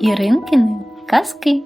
Іринкини казки.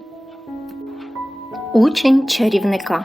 Учень чарівника.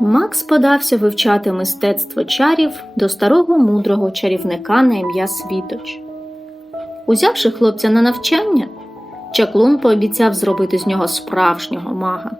Макс подався вивчати мистецтво чарів до старого мудрого чарівника на ім'я Світоч. Узявши хлопця на навчання, чаклун пообіцяв зробити з нього справжнього мага.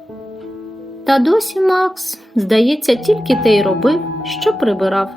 Та досі Макс, здається, тільки те й робив, що прибирав.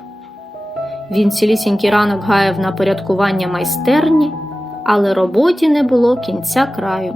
Він цілісінький ранок гаяв на порядкування майстерні, але роботі не було кінця краю.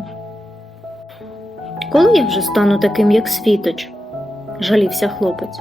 Коли я вже стану таким, як світоч, жалівся хлопець.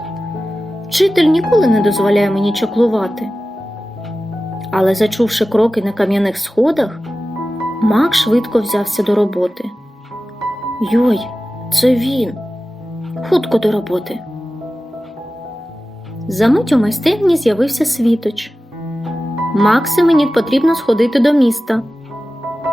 Вчитель ніколи не дозволяє мені чаклувати. Але, зачувши кроки на кам'яних сходах, Мак швидко взявся до роботи. Йой, це він. Хутко до роботи. Замить у майстерні з'явився світоч. Макси, мені потрібно сходити до міста,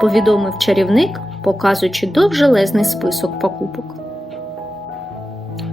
повідомив чарівник, показуючи довжелезний список покупок.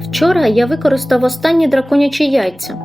Вчора я використав останні драконячі яйця,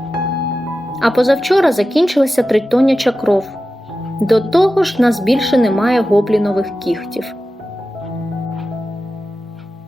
а позавчора закінчилася тритоняча кров. До того ж, нас більше немає гоблінових кіхтів.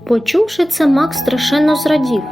Почувши це, Макс страшенно зрадів.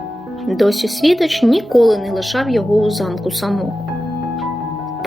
Досі світоч ніколи не лишав його у замку самого.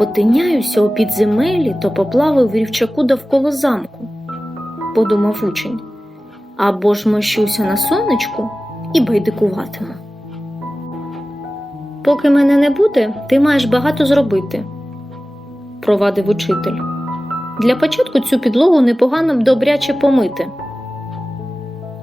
Потиняюся у підземелі, то поплаваю в рівчаку довкола замку, подумав учень, або ж мощуся на сонечку і байдикуватиму. Поки мене не буде, ти маєш багато зробити, провадив учитель. Для початку цю підлогу непогано б добряче помити.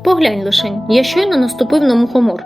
Поглянь лишень, я щойно наступив на мухомор.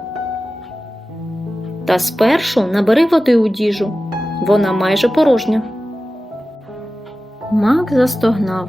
Та спершу набери води у діжу, вона майже порожня. Мак застогнав.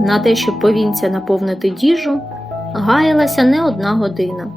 На те, щоб повінця наповнити діжу, гаялася не одна година.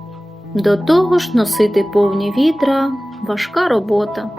До того ж носити повні відра важка робота.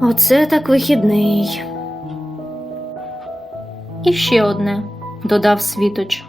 Оце так вихідний. І ще одне, додав світоч.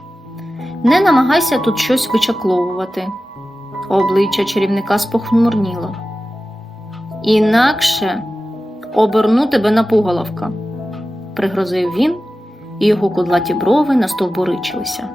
Не намагайся тут щось вичакловувати. Обличчя чарівника спохмурніло. Інакше оберну тебе на пуголовка, пригрозив він, і його кудлаті брови настовбуричилися.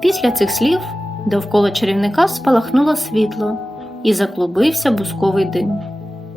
Після цих слів довкола чарівника спалахнуло світло і заклубився бусковий дим.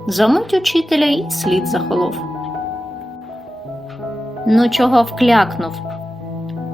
Замить учителя і слід захолов. Ну, чого вклякнув?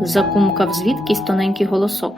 закумкав звідкись тоненький голосок.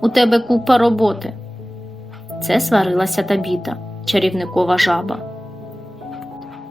У тебе купа роботи. Це сварилася табіта, чарівникова жаба.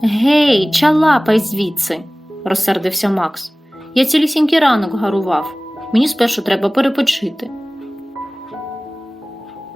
Гей, чалапай звідси, розсердився Макс. Я цілісінький ранок гарував. Мені спершу треба перепочити.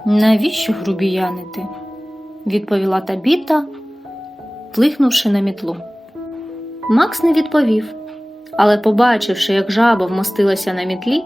Навіщо грубіянити? відповіла табіта, плихнувши на мітлу. Макс не відповів, але, побачивши, як жаба вмостилася на мітлі,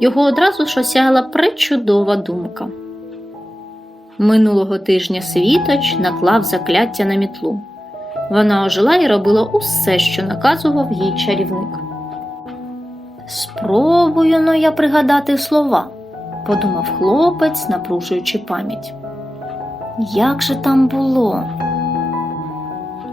його одразу ж осяяла пречудова думка. Минулого тижня світоч наклав закляття на мітлу. Вона ожила і робила усе, що наказував їй чарівник. Спробую но я пригадати слова, подумав хлопець, напружуючи пам'ять. Як же там було?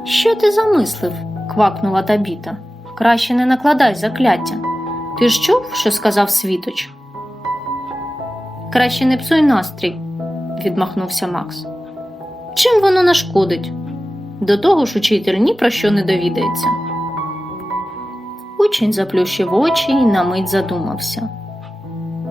Що ти замислив? квакнула табіта. Краще не накладай закляття. Ти ж чув, що сказав світоч? Краще не псуй настрій, відмахнувся Макс. Чим воно нашкодить? До того ж учитель ні про що не довідається. Учень заплющив очі і на мить задумався.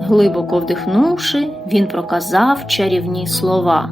Глибоко вдихнувши, він проказав чарівні слова.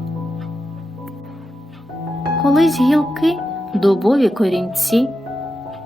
Колись гілки, дубові корінці,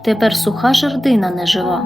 тепер суха жердина нежива.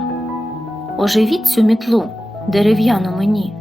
Оживіть цю мітлу, дерев'яну мені,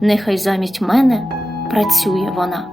нехай замість мене працює вона.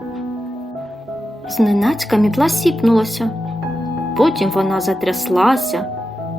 Зненацька мітла сіпнулася, потім вона затряслася,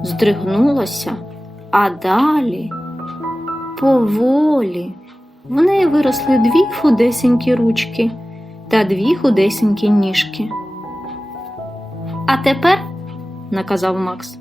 здригнулася, а далі поволі в неї виросли дві худесенькі ручки та дві худесенькі ніжки. А тепер, наказав Макс,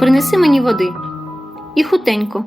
принеси мені води і хутенько.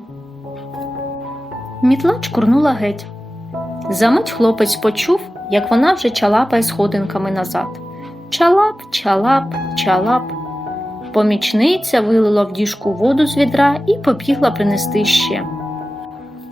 Мітла чкурнула геть. Замить хлопець почув, як вона вже чалапає сходинками назад. Чалап, чалап, чалап. Помічниця вилила в діжку воду з відра і побігла принести ще.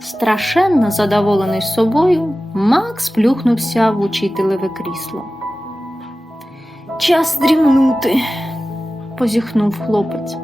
Страшенно задоволений собою, Макс плюхнувся в учителеве крісло. Час дрімнути, позіхнув хлопець.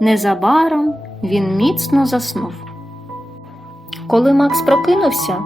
Незабаром він міцно заснув. Коли Макс прокинувся,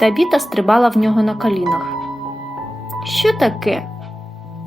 Табіта стрибала в нього на колінах. Що таке?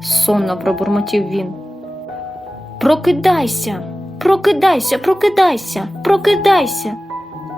сонно пробурмотів він. Прокидайся, прокидайся, прокидайся, прокидайся,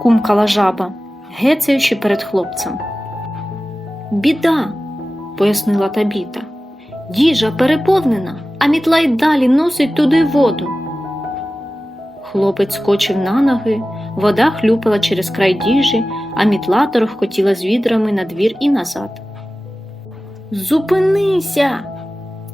кумкала жаба, гецаючи перед хлопцем. Біда, пояснила Табіта. Діжа переповнена, а мітла й далі носить туди воду. Хлопець скочив на ноги, вода хлюпала через край діжі, а мітла торохкотіла з відрами на двір і назад. Зупинися.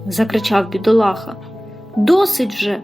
закричав бідолаха. Досить вже.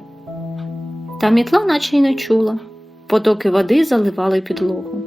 Та мітла наче й не чула. Потоки води заливали підлогу.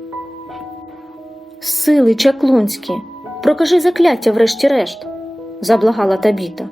Сили чаклунські, прокажи закляття врешті-решт, заблагала Табіта.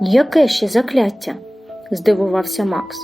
Яке ще закляття? здивувався Макс.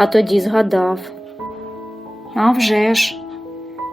А тоді згадав. «А вже ж,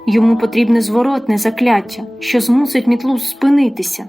йому потрібне зворотне закляття, що змусить мітлу спинитися.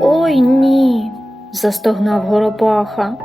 Ой ні, застогнав Горопаха.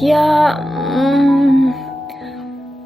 Я.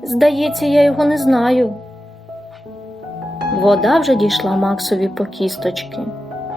Здається, я його не знаю. Вода вже дійшла Максові по кісточки,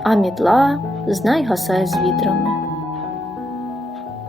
а мітла знай гасає з вітрами.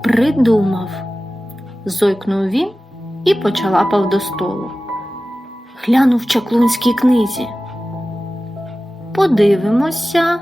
Придумав, зойкнув він і почалапав до столу. Глянув в чаклунській книзі. Подивимося.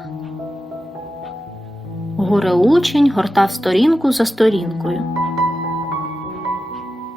Гореучень гортав сторінку за сторінкою.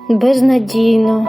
Безнадійно,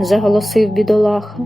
заголосив бідолаха.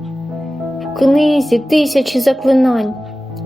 В книзі тисячі заклинань.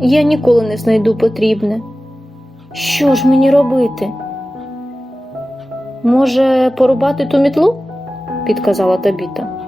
Я ніколи не знайду потрібне. Що ж мені робити? Може, порубати ту мітлу? підказала Табіта.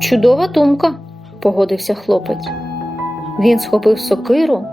Чудова думка, погодився хлопець. Він схопив сокиру,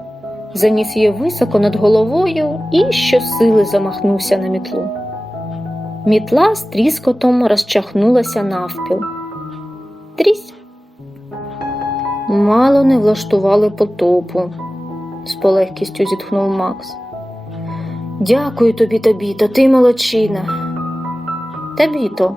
заніс її високо над головою і щосили замахнувся на мітлу. Мітла з тріскотом розчахнулася навпіл. Трісь. Мало не влаштували потопу, з полегкістю зітхнув Макс. Дякую тобі, Табіто, ти молодчина. Табіто,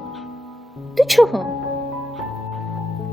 ти чого?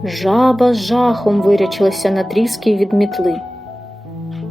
Жаба з жахом вирячилася на тріски від мітли.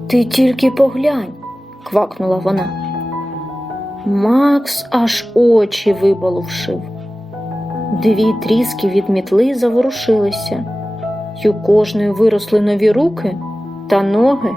Ти тільки поглянь, квакнула вона. Макс аж очі вибалувшив. Дві тріски від мітли заворушилися, й у кожної виросли нові руки та ноги.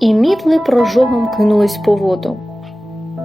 І мітли прожогом кинулись по воду.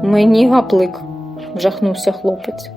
Мені гаплик, вжахнувся хлопець.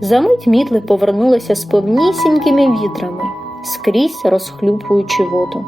Замить мітли повернулися з повнісінькими вітрами, скрізь розхлюпуючи воду.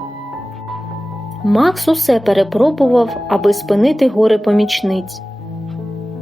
Макс усе перепробував, аби спинити горе помічниць.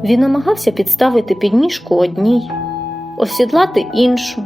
Він намагався підставити підніжку одній, осідлати іншу.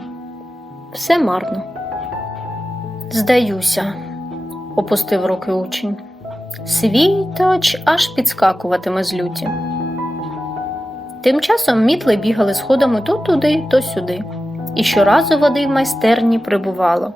Все марно. Здаюся, опустив руки учень. Світоч аж підскакуватиме з люті. Тим часом мітли бігали сходами то туди, то сюди, і щоразу води в майстерні прибувало.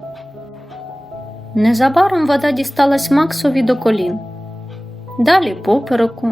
Незабаром вода дісталась Максові до колін, далі попереку,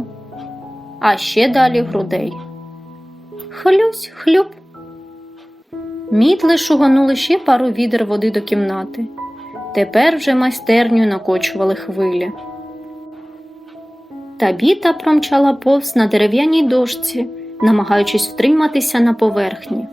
а ще далі грудей. Хлюсь, хлюп. Мітли шуганули ще пару відер води до кімнати. Тепер вже майстерню накочували хвилі. Табіта промчала повз на дерев'яній дошці, намагаючись втриматися на поверхні.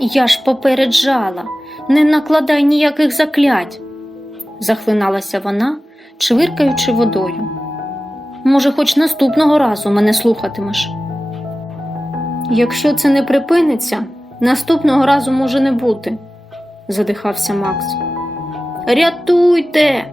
Я ж попереджала, не накладай ніяких заклять, захлиналася вона, чвиркаючи водою. Може, хоч наступного разу мене слухатимеш. Якщо це не припиниться, наступного разу може не бути, задихався Макс. Рятуйте,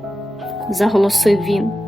заголосив він,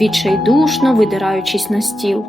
відчайдушно видираючись на стіл.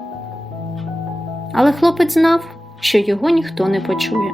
Але хлопець знав, що його ніхто не почує.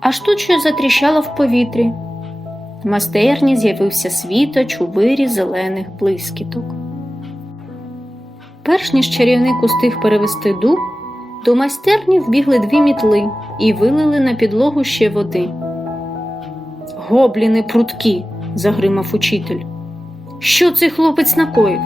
Аж тут щось затріщало в повітрі. В майстерні з'явився світоч у вирі зелених блискіток. Перш ніж чарівник устиг перевести дух, до майстерні вбігли дві мітли і вилили на підлогу ще води. Гобліни прутки, загримав учитель. Що цей хлопець накоїв?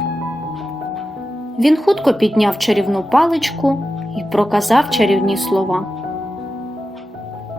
Він хутко підняв чарівну паличку і проказав чарівні слова.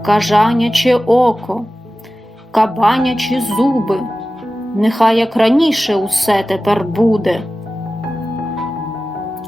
Кажаняче око, кабанячі зуби, нехай як раніше усе тепер буде.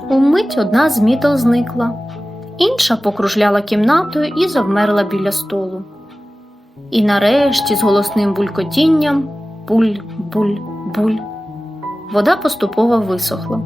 Умить одна з мітел зникла, інша покружляла кімнатою і завмерла біля столу. І нарешті з голосним булькотінням буль-буль-буль. Вода поступово висохла.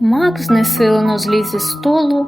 Мак знесилено зліз із столу,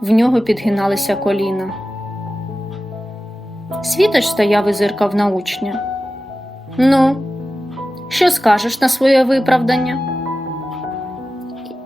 в нього підгиналися коліна. Світоч стояв і зиркав на учня. Ну, що скажеш на своє виправдання?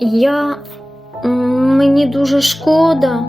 Я. мені дуже шкода.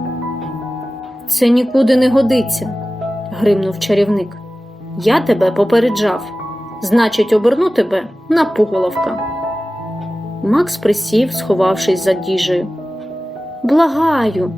Це нікуди не годиться, гримнув чарівник. Я тебе попереджав. Значить, оберну тебе на пуголовка. Макс присів, сховавшись за діжею. Благаю,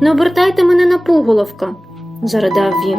не обертайте мене на пуголовка, заридав він.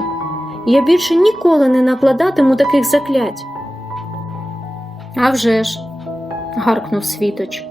Я більше ніколи не накладатиму таких заклять. «А вже ж», – гаркнув світоч.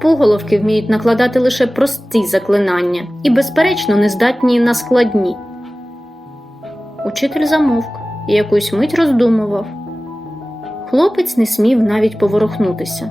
Пуголовки вміють накладати лише прості заклинання і, безперечно, не здатні на складні. Учитель замовк і якусь мить роздумував. Хлопець не смів навіть поворухнутися.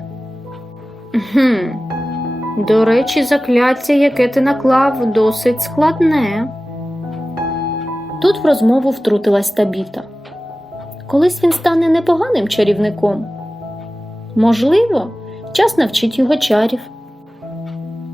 «Гм, До речі, закляття, яке ти наклав, досить складне. Тут в розмову втрутилась Табіта. Колись він стане непоганим чарівником. Можливо, час навчить його чарів.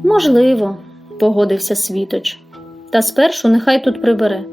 Можливо, погодився світоч. Та спершу нехай тут прибере.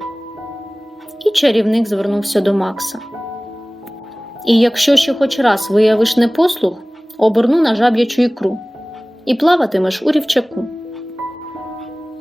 І чарівник звернувся до Макса. І якщо ще хоч раз виявиш непослух, оберну на жаб'ячу ікру і плаватимеш у рівчаку.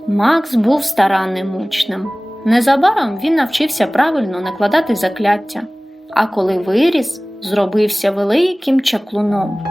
Макс був старанним учнем. Незабаром він навчився правильно накладати закляття, а коли виріс, зробився великим чаклуном.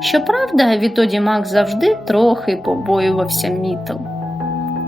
Щоправда, відтоді Макс завжди трохи побоювався мітл.